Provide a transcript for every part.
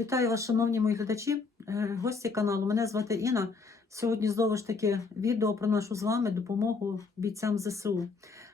Вітаю вас, шановні мої глядачі, е, гості каналу. Мене звати Інна. Сьогодні знову ж таки відео про нашу з вами допомогу бійцям ЗСУ.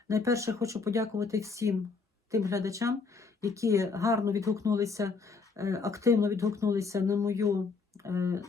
Найперше хочу подякувати всім тим глядачам, які гарно відгукнулися, е, активно відгукнулися на мою. е,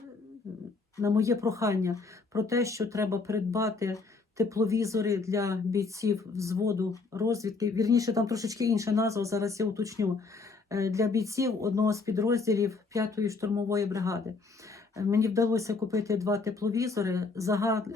На моє прохання про те, що треба придбати тепловізори для бійців взводу розвідки. Вірніше, там трошечки інша назва. Зараз я уточню для бійців одного з підрозділів 5-ї штурмової бригади. Е, Мені вдалося купити два тепловізори.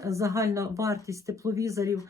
Загальна вартість тепловізорів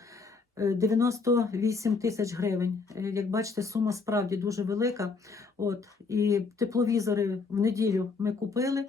е, 98 тисяч гривень. Е, Як бачите, сума справді дуже велика. От і тепловізори в неділю ми купили.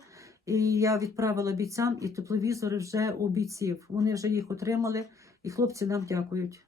І я відправила бійцям, і тепловізори вже у бійців. Вони вже їх отримали, і хлопці нам дякують.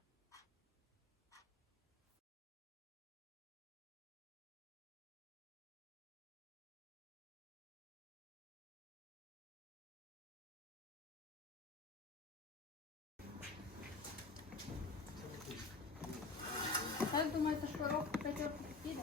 Як думаєте, що рок п'ятерку піде?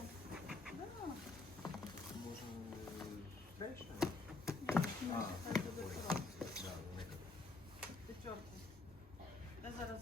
Може? А, П'ятерку. Я зараз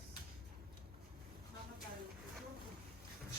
нагадаю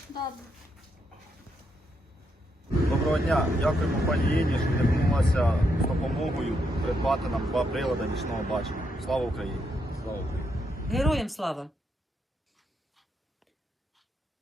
Добре. Доброго дня. Дякуємо пані Іні, що звернулася з допомогою придбати нам два прилади нічного бачення. Слава Україні! Слава Україні! Героям слава!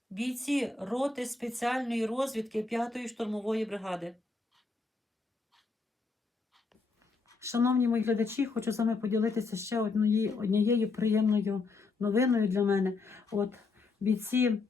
Бійці роти спеціальної розвідки 5-ї штурмової бригади. Шановні мої глядачі, хочу з вами поділитися ще однією, однією приємною новиною для мене. От бійці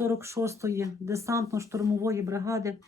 46-ї десантно-штурмової бригади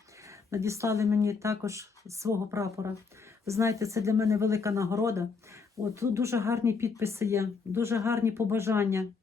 надіслали мені також свого прапора. Ви знаєте, це для мене велика нагорода. От тут дуже гарні підписи є, дуже гарні побажання.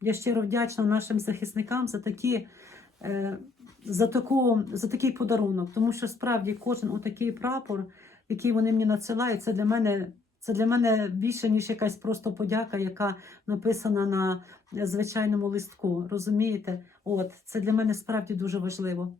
Я щиро вдячна нашим захисникам за такі. е, За, таку, за такий подарунок, тому що справді кожен отакий прапор, який вони мені надсилають, це для мене це для мене більше, ніж якась просто подяка, яка написана на звичайному листку. Розумієте? От, це для мене справді дуже важливо.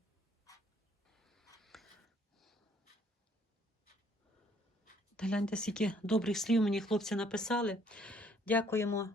Гляньте, скільки добрих слів мені хлопці написали. Дякуємо.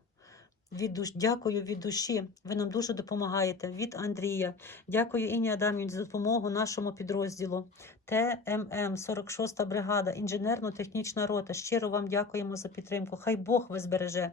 Від душ... Дякую від душі. Ви нам дуже допомагаєте. Від Андрія. Дякую Інні Адамівні за допомогу нашому підрозділу. ТММ 46 бригада, інженерно-технічна рота. Щиро вам дякуємо за підтримку. Хай Бог вас збереже.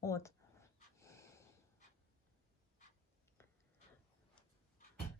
От.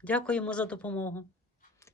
Дякуємо за допомогу.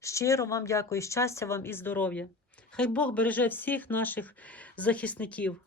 Щиро вам дякую, щастя вам і здоров'я. Хай Бог береже всіх наших захисників.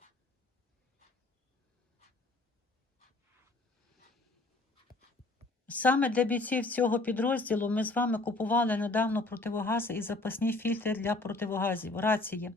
Саме для бійців цього підрозділу ми з вами купували недавно противогази і запасні фільтри для противогазів, рації.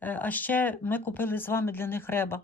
Е, А ще ми купили з вами для них реба.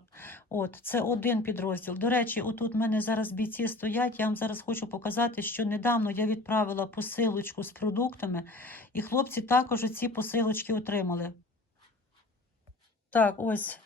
От, це один підрозділ. До речі, отут в мене зараз бійці стоять. Я вам зараз хочу показати, що недавно я відправила посилочку з продуктами, і хлопці також ці посилочки отримали. Так, ось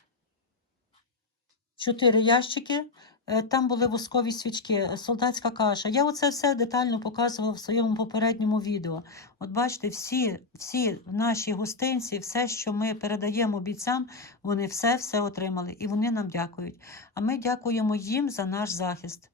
чотири ящики. Е, Там були воскові свічки, е, солдатська каша. Я оце все детально показувала в своєму попередньому відео. От бачите, всі, всі наші гостинці, все, що ми передаємо бійцям, вони все-все отримали і вони нам дякують. А ми дякуємо їм за наш захист.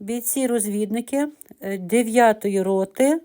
Бійці-розвідники 9-ї роти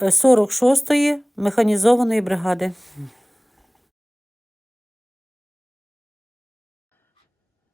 46-ї механізованої бригади.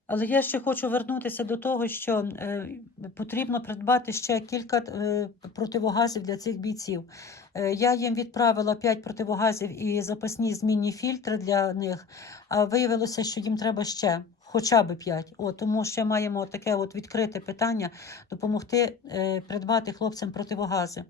Але я ще хочу вернутися до того, що е, потрібно придбати ще кілька е, противогазів для цих бійців. Е, я їм відправила 5 противогазів і запасні змінні фільтри для них, а виявилося, що їм треба ще хоча б 5. О, тому ще маємо таке от відкрите питання допомогти е, придбати хлопцям противогази.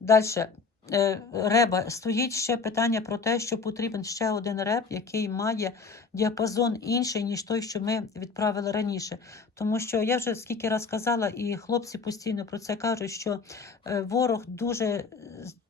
Далі. Е, Реба стоїть ще питання про те, що потрібен ще один реб, який має діапазон інший, ніж той, що ми відправили раніше. Тому що я вже скільки раз казала, і хлопці постійно про це кажуть, що е, ворог дуже е,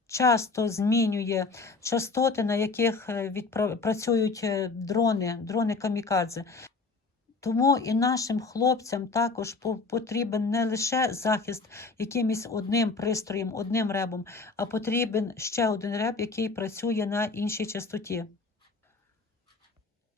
часто змінює частоти, на яких відпра- дрони, дрони камікадзе. Тому і нашим хлопцям також потрібен не лише захист якимось одним пристроєм, одним ребом, а потрібен ще один реб, який працює на іншій частоті.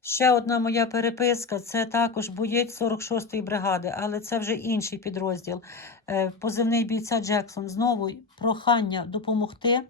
Ще одна моя переписка це також боєць 46-ї бригади, але це вже інший підрозділ. Е, Позивний бійця Джексон. Знову прохання допомогти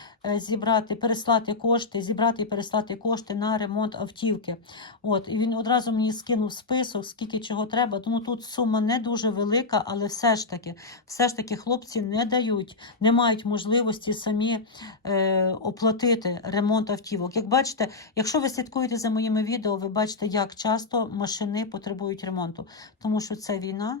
зібрати, переслати кошти, зібрати і переслати кошти на ремонт автівки. От, і він одразу мені скинув список, скільки чого треба. Тому тут сума не дуже велика, але все ж таки, все ж таки хлопці не дають, не мають можливості самі е, оплатити ремонт автівок. Як бачите, якщо ви слідкуєте за моїми відео, ви бачите, як часто машини потребують ремонту. Тому що це війна,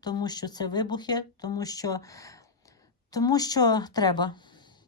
тому що це вибухи, тому що, тому що треба.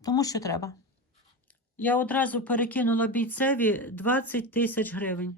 Тому що треба. Я одразу перекинула бійцеві 20 тисяч гривень.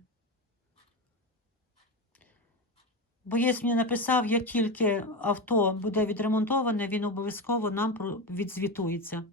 Боєць мені написав, як тільки авто буде відремонтоване, він обов'язково нам відзвітується.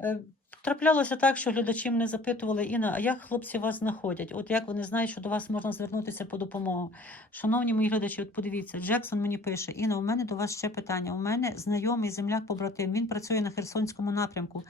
Е, Траплялося так, що глядачі мене запитували, Інна, а як хлопці вас знаходять? От як вони знають, що до вас можна звернутися по допомогу? Шановні мої глядачі, от подивіться, Джексон мені пише: Інна, у мене до вас ще питання. У мене знайомий земляк побратим. Він працює на Херсонському напрямку.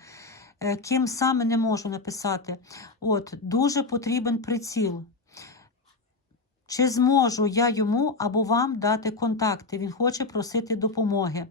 Е, Ким саме не можу написати. От, дуже потрібен приціл. Чи зможу я йому або вам дати контакти? Він хоче просити допомоги.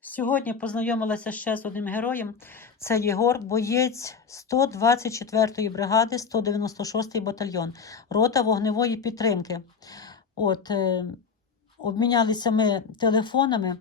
Сьогодні познайомилася ще з одним героєм. Це Єгор, боєць 124-ї бригади, 196-й батальйон, рота вогневої підтримки. От, е, обмінялися ми телефонами,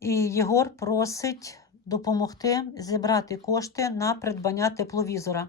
і Єгор просить допомогти зібрати кошти на придбання тепловізора.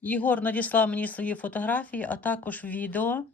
Єгор надіслав мені свої фотографії, а також відео.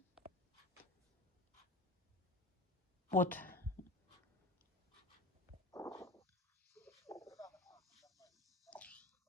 От.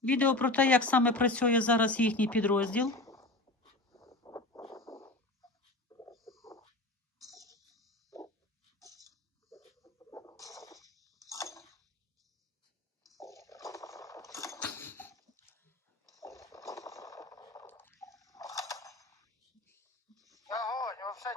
Відео про те, як саме працює зараз їхній підрозділ.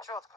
Чітко.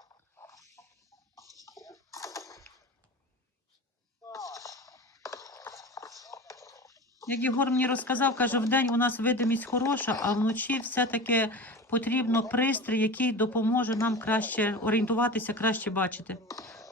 Як Єгор мені розказав, каже, вдень у нас видимість хороша, а вночі все-таки потрібно пристрій, який допоможе нам краще орієнтуватися, краще бачити.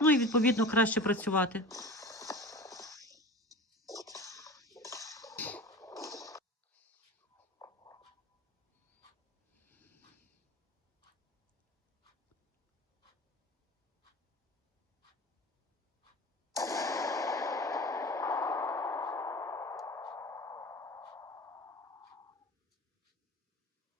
Ну і відповідно краще працювати.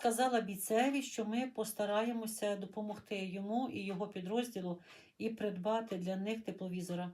Сказала бійцеві, що ми постараємося допомогти йому і його підрозділу і придбати для них тепловізора.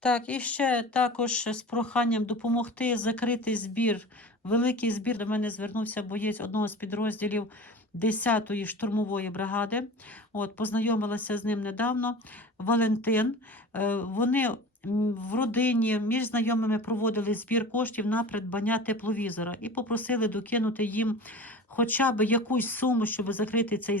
Так, і ще також з проханням допомогти закрити збір. Великий збір до мене звернувся боєць одного з підрозділів 10-ї штурмової бригади. От, познайомилася з ним недавно. Валентин. Е, Вони в родині між знайомими проводили збір коштів на придбання тепловізора і попросили докинути їм хоча б якусь суму, щоб закрити цей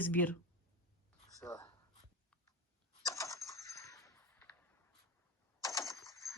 збір.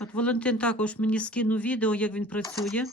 От Валентин також мені скинув відео, як він працює.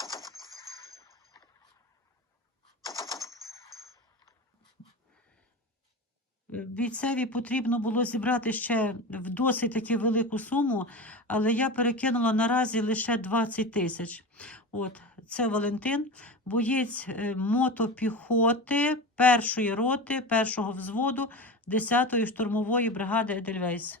Бійцеві потрібно було зібрати ще в досить таки велику суму, але я перекинула наразі лише 20 тисяч. От, це Валентин, боєць е, мотопіхоти першої роти, першого взводу 10-ї штурмової бригади Едельвейс.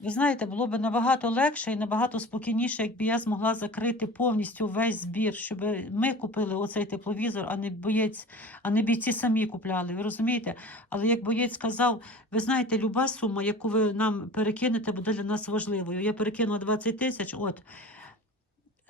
Ви знаєте, було б набагато легше і набагато спокійніше, якби я змогла закрити повністю весь збір, щоб ми купили оцей тепловізор, а не боєць, а не бійці самі купляли. Ви розумієте? Але як боєць сказав, ви знаєте, люба сума, яку ви нам перекинете, буде для нас важливою. Я перекинула 20 тисяч. От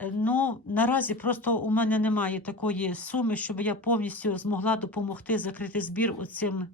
Е, Ну, наразі просто у мене немає такої суми, щоб я повністю змогла допомогти закрити збір оцим,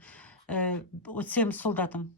е, оцим солдатам.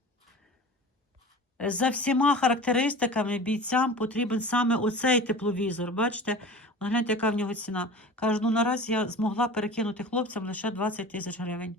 За всіма характеристиками бійцям потрібен саме оцей тепловізор. Бачите, гляньте, яка в нього ціна. Кажу, ну наразі я змогла перекинути хлопцям лише 20 тисяч гривень.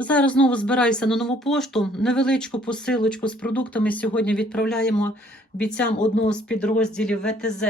Зараз знову збираюся на нову пошту. Невеличку посилочку з продуктами сьогодні відправляємо бійцям одного з підрозділів ВТЗ.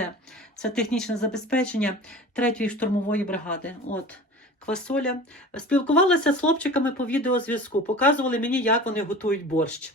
Це технічне забезпечення 3-ї штурмової бригади. От квасоля. Спілкувалася з хлопчиками по відеозв'язку. Показували мені, як вони готують борщ.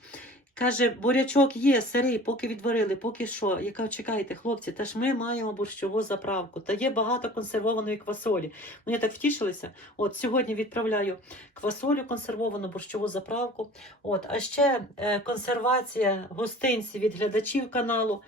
Каже, бурячок є, сирий, поки відварили, поки що. Я кажу, чекайте, хлопці, та ж ми маємо борщову заправку. Та є багато консервованої квасолі. Вони так втішилися. От сьогодні відправляю квасолю консервовану, борщову заправку. От, а ще е, консервація гостинців від глядачів каналу.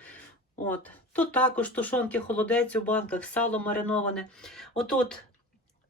От. Тут також тушонки, холодець у банках, сало мариноване. Отут е,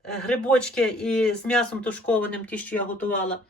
грибочки і з м'ясом тушкованим, ті, що я готувала.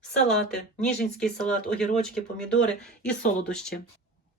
Салати, ніжинський салат, огірочки, помідори і солодощі.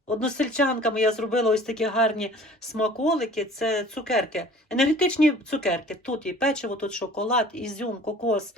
Односельчанками я зробила ось такі гарні смаколики. Це цукерки, енергетичні цукерки. Тут є печиво, тут шоколад, ізюм, кокос.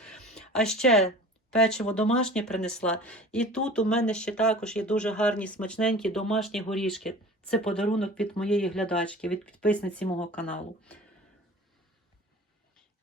А ще печиво домашнє принесла. І тут у мене ще також є дуже гарні смачненькі домашні горішки. Це подарунок від моєї глядачки, від підписниці мого каналу.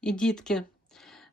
І дітки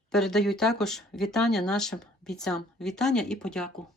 передають також вітання нашим бійцям. Вітання і подяку.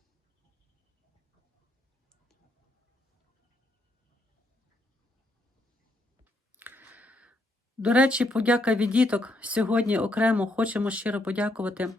До речі, подяка від діток. Сьогодні окремо хочемо щиро подякувати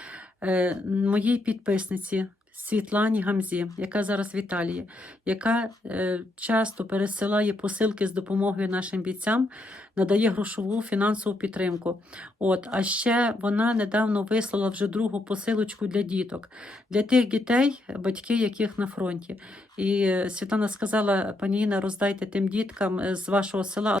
е, моїй підписниці Світлані Гамзі, яка зараз в Італії, яка е, часто пересилає посилки з допомогою нашим бійцям, надає грошову фінансову підтримку. От, а ще вона недавно вислала вже другу посилочку для діток, для тих дітей, батьки яких на фронті. І е, Світлана сказала: пані Інна, роздайте тим діткам е, з вашого села.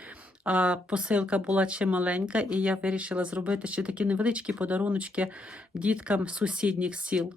А посилка була ще маленька, і я вирішила зробити ще такі невеличкі подаруночки діткам сусідніх сіл.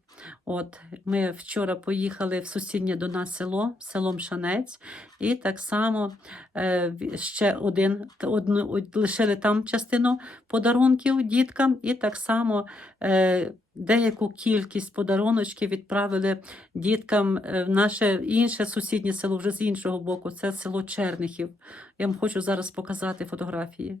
От ми вчора поїхали в сусіднє до нас село, селом Шанець, і так само е, ще один одну лишили там частину подарунків діткам, і так само е, деяку кількість подаруночків відправили діткам е, в наше інше сусіднє село, вже з іншого боку, це село Чернихів. Я вам хочу зараз показати фотографії.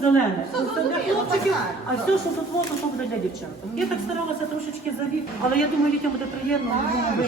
Зелене. Це для хлопчиків, а все, що тут воно, то буде для дівчат. Я так старалася трошечки завіт, але я думаю, дітям буде приємно.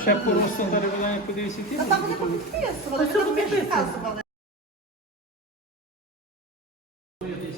Ще по росту дерев'яні по 10 Та тисяч. там вони.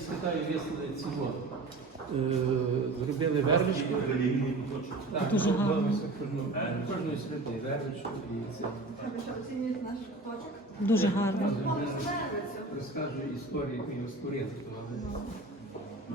Китаю вислали цього. Е, Зробили вервичку. Так, Дуже гарно. Кожної середини вервичку і це. Оцінюють наш точок. Дуже гарно. Розкажу історію його створили.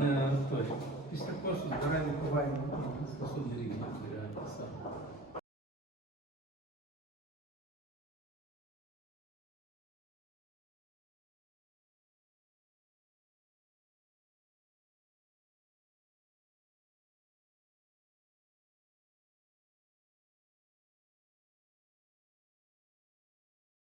Е, той. Після косу збираємо ховаємо на способні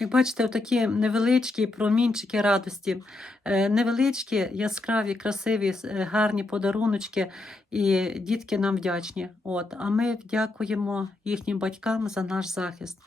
Як бачите, такі невеличкі промінчики радості, е, невеличкі, яскраві, красиві, е, гарні подаруночки, і дітки нам вдячні. От, а ми дякуємо їхнім батькам за наш захист.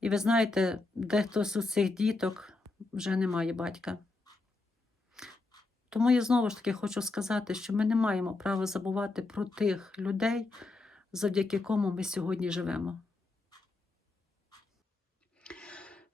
І ви знаєте, дехто з цих діток вже не має батька. Тому я знову ж таки хочу сказати, що ми не маємо права забувати про тих людей, завдяки кому ми сьогодні живемо.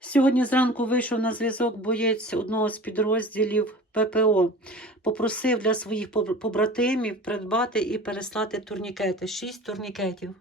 Сьогодні зранку вийшов на зв'язок боєць одного з підрозділів ППО. Попросив для своїх побратимів придбати і переслати турнікети. Шість турнікетів.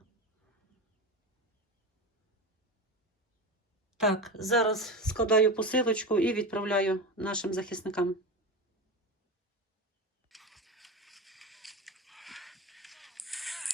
Так, зараз складаю посилочку і відправляю нашим захисникам.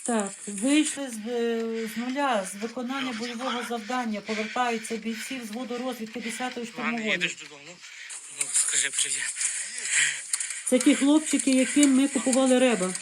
Так, вийшли з, е, з нуля з виконання бойового завдання. Повертаються бійці взводу розвідки 10-ї Ладно, штурмової. додому. Ну, скажи привіт. Це ті хлопчики, яким ми купували реба.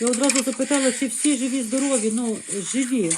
Я одразу запитала, чи всі живі, здорові. Ну, живі.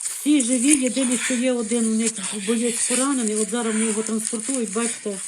Всі живі, єдине, що є один у них боєць поранений, от зараз вони його транспортують, бачите.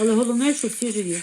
Але головне, що всі живі.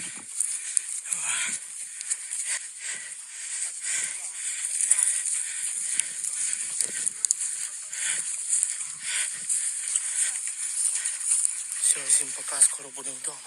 Все, всім пока, скоро будемо вдома.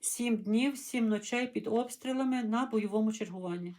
Сім днів, сім ночей під обстрілами на бойовому чергуванні.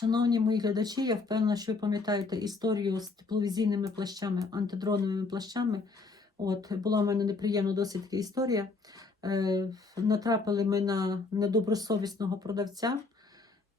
Шановні мої глядачі, я впевнена, що ви пам'ятаєте історію з тепловізійними плащами, антидроновими плащами. От, була в мене неприємна досить така історія. Е, натрапили ми на недобросовісного продавця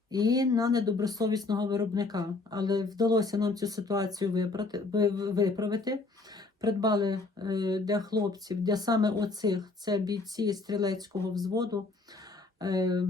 і на недобросовісного виробника. Але вдалося нам цю ситуацію випрати, виправити. Придбали е, для хлопців, для саме оцих, це бійці стрілецького взводу, е,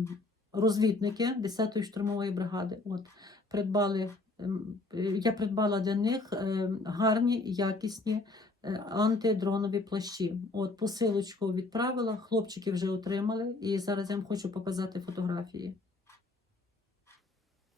розвідники 10-ї штурмової бригади. От, придбали, ем, я придбала для них е, гарні, якісні е, антидронові плащі. От, посилочку відправила, хлопчики вже отримали, і зараз я вам хочу показати фотографії.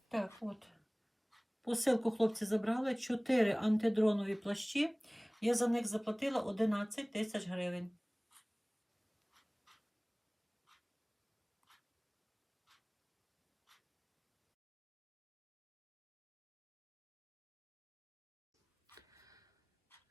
Так, от. Посилку хлопці забрали, 4 антидронові плащі. Я за них заплатила 11 тисяч гривень.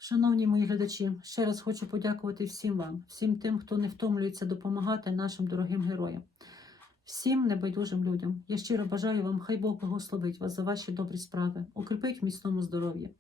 Шановні мої глядачі, ще раз хочу подякувати всім вам, всім тим, хто не втомлюється допомагати нашим дорогим героям, всім небайдужим людям. Я щиро бажаю вам, хай Бог благословить вас за ваші добрі справи, укріпить в міцному здоров'ї.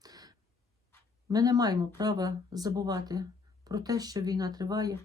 Ми не маємо права забувати про те, що війна триває.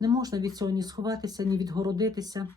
Не можна від цього ні сховатися, ні відгородитися.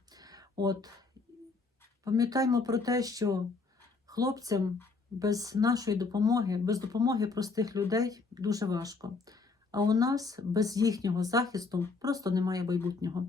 От пам'ятаймо про те, що хлопцям без нашої допомоги, без допомоги простих людей дуже важко. А у нас без їхнього захисту просто немає майбутнього.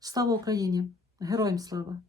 Слава Україні! Героям слава!